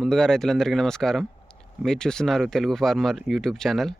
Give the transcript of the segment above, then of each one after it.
ముందుగా రైతులందరికీ నమస్కారం. మీరు చూస్తున్నారు తెలుగు ఫార్మర్ యూట్యూబ్ ఛానల్.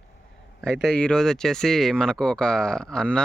అయితే ఈరోజు వచ్చేసి మనకు ఒక అన్న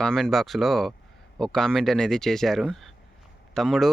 కామెంట్ బాక్స్లో ఒక కామెంట్ అనేది చేశారు. తమ్ముడు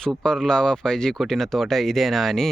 సూపర్ లావా ఫైవ్ జీ కొట్టిన తోట ఇదేనా అని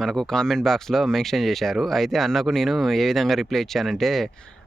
మనకు కామెంట్ బాక్స్లో మెన్షన్ చేశారు. అయితే అన్నకు నేను ఏ విధంగా రిప్లై ఇచ్చానంటే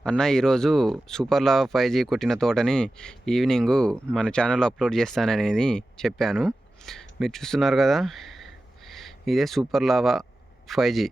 అన్న ఈరోజు సూపర్ లావా ఫైవ్ జీ కొట్టిన తోటని ఈవినింగ్ మన ఛానల్లో అప్లోడ్ చేస్తాననేది చెప్పాను. మీరు చూస్తున్నారు కదా ఇదే సూపర్ లావా ఫైవ్ జీ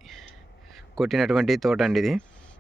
కొట్టినటువంటి తోట అండి ఇది.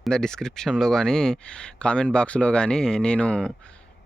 కింద డిస్క్రిప్షన్లో కానీ కామెంట్ బాక్స్లో కానీ నేను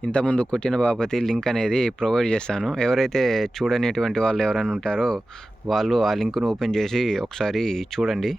ఇంతకుముందు కొట్టిన బాపతి లింక్ అనేది ప్రొవైడ్ చేస్తాను. ఎవరైతే చూడనేటువంటి వాళ్ళు ఎవరైనా ఉంటారో వాళ్ళు ఆ లింక్ను ఓపెన్ చేసి ఒకసారి చూడండి.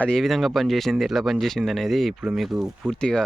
అది ఏ విధంగా పనిచేసింది ఎట్లా పనిచేసింది అనేది ఇప్పుడు మీకు పూర్తిగా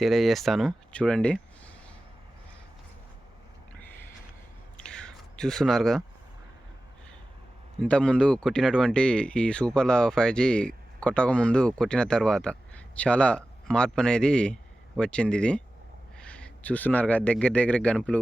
తెలియజేస్తాను. చూడండి. చూస్తున్నారు కదా. ఇంతకుముందు కొట్టినటువంటి ఈ సూపర్ ఫైవ్ జీ కొట్టక ముందు కొట్టిన తర్వాత చాలా మార్పు అనేది వచ్చింది ఇది చూస్తున్నారు కదా దగ్గర దగ్గర గనుపులు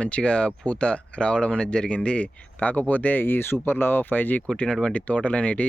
మంచిగా పూత రావడం అనేది జరిగింది. కాకపోతే ఈ సూపర్ లావా ఫైవ్ జీ కొట్టినటువంటి తోటలు అనేటి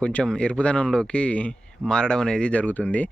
కొంచెం ఎరుపుదనంలోకి మారడం అనేది జరుగుతుంది.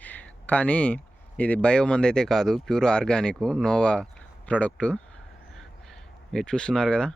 కానీ ఇది బయో మంది అయితే కాదు ప్యూర్ ఆర్గానిక్ నోవా ప్రొడక్టు. మీరు చూస్తున్నారు కదా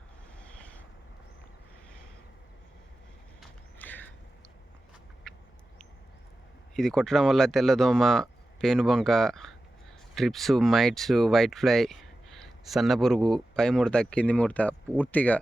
ఇది కొట్టడం వల్ల తెల్లదోమ పేనుబంక ట్రిప్స్ మైట్స్ వైట్ ఫ్లై సన్న పురుగు పై ముడత కింది ముడత పూర్తిగా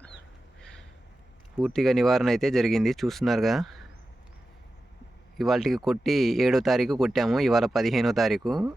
పూర్తిగా నివారణ అయితే జరిగింది. చూస్తున్నారు కదా? ఇవాళకి కొట్టి ఏడో తారీఖు కొట్టాము. ఇవాళ పదిహేనో తారీఖు.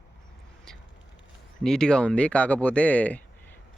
నీట్గా ఉంది. కాకపోతే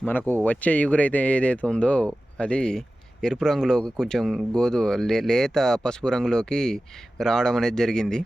మనకు వచ్చే ఎగురైతే ఏదైతే ఉందో అది ఎరుపు రంగులోకి కొంచెం గోధు లే- లేత పసుపు రంగులోకి రావడం అనేది జరిగింది.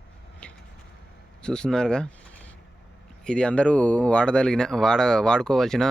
చూస్తున్నారుగా. ఇది అందరూ వాడదలిగిన వాడ వాడుకోవాల్సిన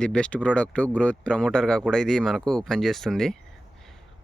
ది బెస్ట్ ప్రోడక్ట్ గ్రోత్ ప్రమోటర్గా కూడా ఇది మనకు పనిచేస్తుంది.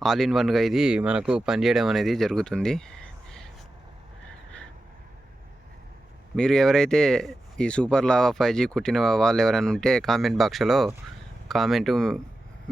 ఆల్ ఇన్ వన్గా ఇది మనకు పనిచేయడం అనేది జరుగుతుంది. మీరు ఎవరైతే ఈ సూపర్ లావా ఫైవ్ జీ కుట్టిన వాళ్ళు ఎవరైనా ఉంటే కామెంట్ బాక్స్లో కామెంట్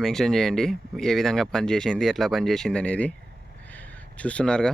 మెన్షన్ చేయండి. ఏ విధంగా పనిచేసింది ఎట్లా పనిచేసింది అనేది. చూస్తున్నారుగా.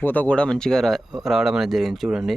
పూత కూడా మంచిగా రా రావడం అనేది జరిగింది. చూడండి.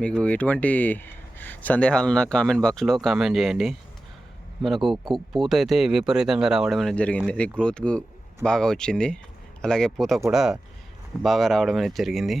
మీకు ఎటువంటి సందేహాలున్నా కామెంట్ బాక్స్లో కామెంట్ చేయండి. మనకు పూత అయితే విపరీతంగా రావడం అనేది జరిగింది. అది గ్రోత్ బాగా వచ్చింది. అలాగే పూత కూడా బాగా రావడం అనేది జరిగింది.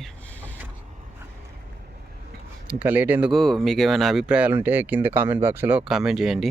ఇంకా లేట్ ఎందుకు? మీకు ఏమైనా అభిప్రాయాలు ఉంటే కింద కామెంట్ బాక్స్లో కామెంట్ చేయండి.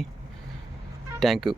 Thank you.